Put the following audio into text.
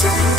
shine.